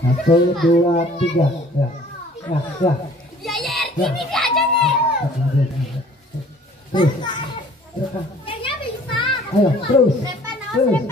Satu, dua, tiga. Ya, ya, ya. Ya, ya, gini aja nih. Terus, terus. Kayaknya bisa. Ayo, terus. Terus.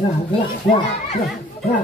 Ya, ya, ya, ya, ya,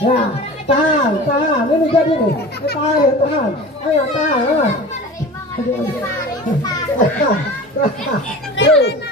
ya. Tahan, tahan. Ini jadi nih. Tahan, ya, tahan. Ayo, tahan. awas. Aduh, aduh. Tahan, tahan. Terus.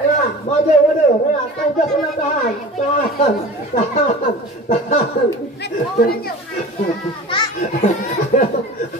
Ya, maju, maju. Ya, tahan, tahan, tahan. Tahan, tahan, tahan.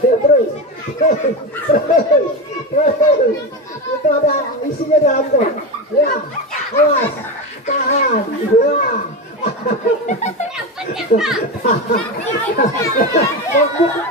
Ayo, terus. Itu ada isinya di dalam. Ya, awas. Tahan. Ya.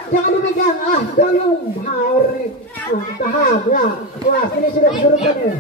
Jangan dipegang, ah, belum, hari, ah, tahan, ya, wah, ini sudah kesurupan ya,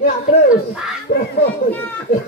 ya, terus, terus, ya,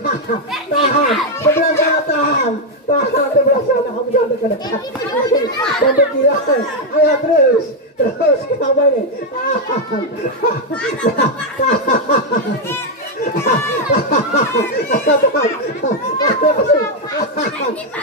tahan, sebelah sana tahan, tahan, sebelah sana, kamu jangan dekat-dekat, sampai gila, ayo terus, terus, kenapa ini, tahan,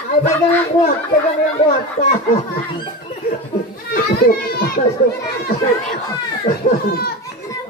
Ayo pegang yang kuat, pegang yang kuat. Aduh,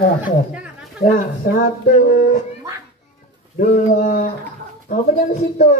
Ya, satu, dua, kamu jangan situ.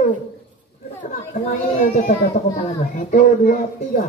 Kena, ini nanti tetap kepalanya. Satu, dua, tiga.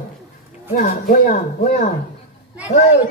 Ya, goyang, goyang. Hei,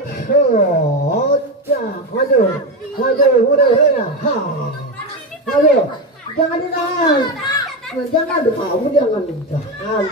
ya, maju, maju, mundur, ya, ha, maju, jangan dinahan, jangan, kamu jangan, jangan,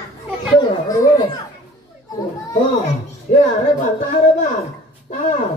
tuh, ya, Revan, tahan, Revan, tahan,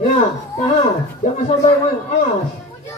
ya, tahan, jangan sampai main, awas,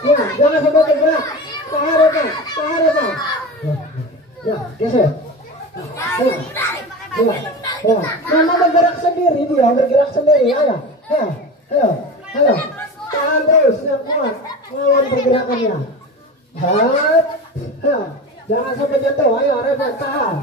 ya, jangan sampai tergerak, tahan, Revan, tahan, Revan, ya, geser, ya, Ya, ya. Mama bergerak sendiri dia, bergerak sendiri. Ayo, ayo, ayo. Tahan terus, yang kuat. Lawan pergerakannya. Hat, ya. Jangan sampai jatuh. Ayo, Reva, tahan.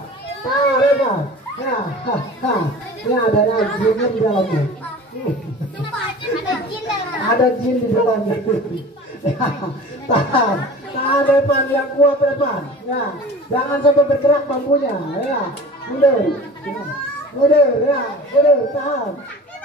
Tahan, Reva. Ya, ha, ha. Ya, ada jinnya di dalamnya. Ada jin di dalamnya. Ya, tahan. Tahan depan yang kuat depan. Ya, jangan sampai bergerak bambunya. Ya, mundur. Ya, mundur. Ya, mundur. Tahan.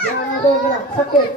Jangan ada yang gerak. Sakit.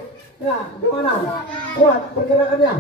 Ya, gimana? Kuat pergerakannya.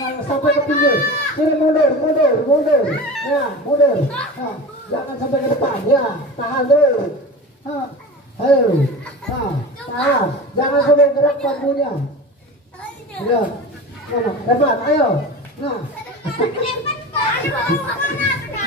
Ya, sampai ke pinggir. Kiri mundur, mundur, mundur. Ya, mundur. Ya, jangan sampai ke depan. Ya, tahan terus. Ha. Ayo. Ha, tahan. Jangan sampai gerak bambunya. Ya. Mana? Ayo. Nah.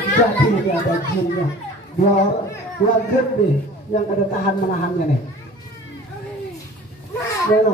Jadi ini ada jinnya. Dua, dua jin nih yang ada tahan menahannya nih. Mana?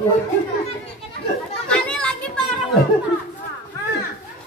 Ya, Kali lagi bareng.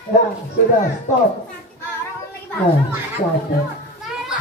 ya sudah stop. Nah, stop. ya.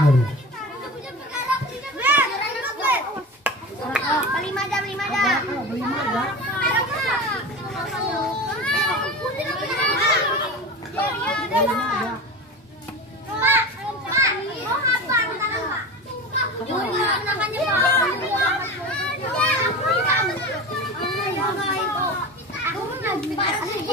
Ayo.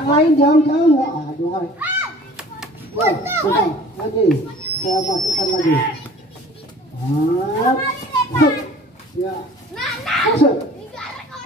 Yang lain jauh-jauh. Aduh, hai. Wah, sudah. Lagi. Saya masukkan lagi. Ah, Masuk. Ya. Masuk.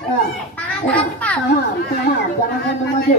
Ya. Tahan, tahan. Jangan sampai maju.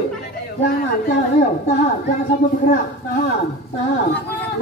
Jangan, jangan. Ayo, tahan. Jangan sampai bergerak. Tahan, tahan.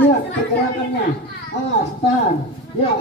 Lihat pergerakannya. Awas, tahan. Ya.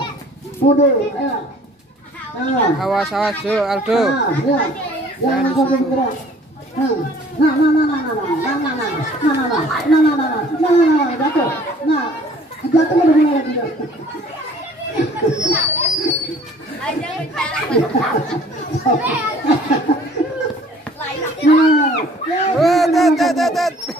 Mundur. Ya. Awas awas Aldo. Ya. Jangan sampai bergerak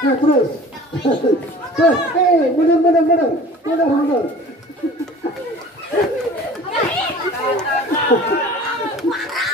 terus terus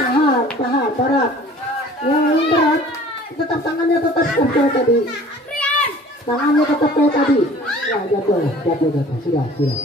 Tahan, tahan, berat. Ya, yang berat. Tetap tangannya tetap kayak tadi. Tangannya tetap kayak tadi. Ya, jatuh, jatuh, jatuh. Sudah, sudah.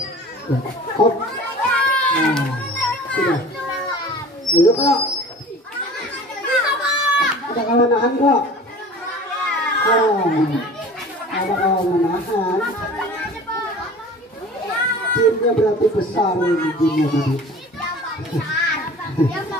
Ya. Nah, sudah. Dulu kalau ada kalau nahan kok. Oh, ada kalau menahan. Timnya berarti besar ini timnya tadi.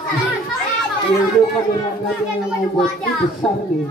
Ilmu kan olahraga yang membuat besar nih.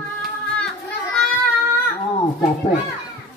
Ah, capek.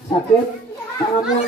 Sakit. Tangannya.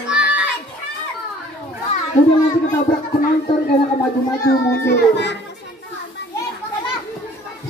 Udah nanti ketabrak penonton karena ke maju-maju mundur.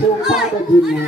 Sumpah ada jinnya.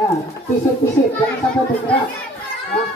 Ah, pisik-pisik, jangan sampai bergerak. Ah.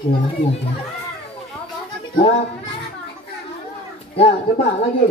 Ya, ya, ya. Ya. Ya, coba lagi.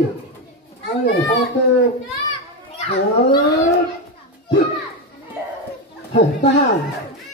Oke, satu. Tahan.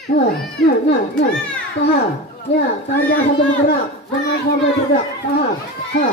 Nah, nah, nah, nah. Tahan. Ya, tahan jangan sampai bergerak. Jangan sampai bergerak. Tahan. Ha.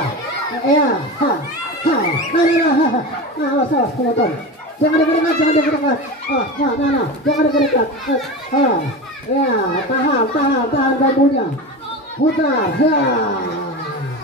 Ya, ha. Ha. Nah, nah, nah. Nah, awas, awas, penonton. Jangan dekat-dekat, jangan dekat-dekat. Ah, nah, nah, nah. Jangan. Ah, Ha. Ya, tahan, tahan, tahan bambunya. Putar. Ya.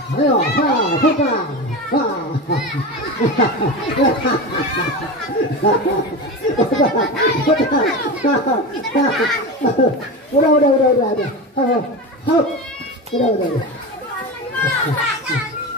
Ayo, ha, putar. Udah, udah, udah, udah, udah. Hop, hop. Udah, udah, udah.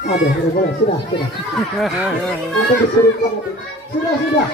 Aduh, udah boleh, sudah, sudah. Nanti kesurupan nanti. Sudah, sudah.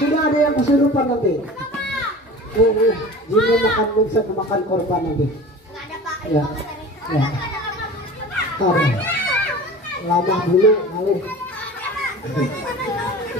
Sudah ada yang kesurupan nanti. Oh, oh. Jinnya makan bisa makan korban nanti. Ya, ya. Lama dulu, alih.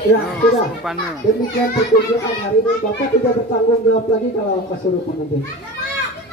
Ya, sudah. Kesurupannya. Demikian pertunjukan hari ini. Bapak tidak bertanggung jawab lagi kalau kesurupan nanti.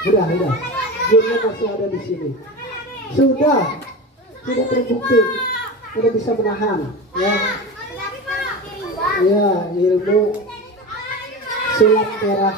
Sudah, sudah. Jinnya masih ada di sini. Sudah. Sudah terbukti. Sudah bisa menahan. Ya, ya ilmu sulap merah.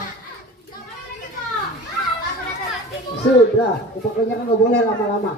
Sudah. Pokoknya kan nggak boleh lama-lama.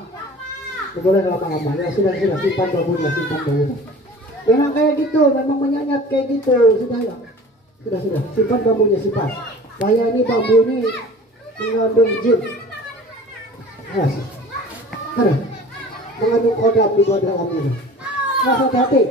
Nggak boleh lama-lama. Ya sudah, sudah. Simpan bambunya, simpan bambunya. Memang kayak gitu, memang menyanyat kayak gitu. Sudah ya. Sudah, sudah. Simpan bambunya, simpan. Kayak ini bambu ini mengandung jin. Ya. Ada. Mengandung kodam di bawah dalam ini. Mas hati-hati.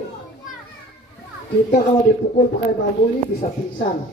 Kita kalau dipukul pakai bambu ini bisa pingsan.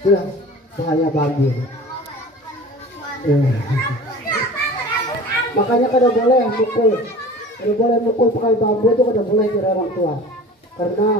Sudah. Bahaya bambu. Ya. Makanya kada boleh mukul. Kada boleh mukul pakai bambu itu kada boleh kira orang tua. Karena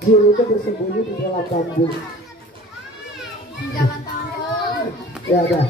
jin itu bersembunyi di dalam bambu. Ya udah.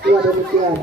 Ya demikian.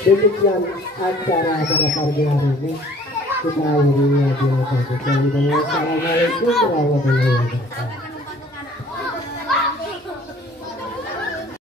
Demikian acara pada pagi hari ini. Kita akhiri ya Assalamualaikum warahmatullahi wabarakatuh.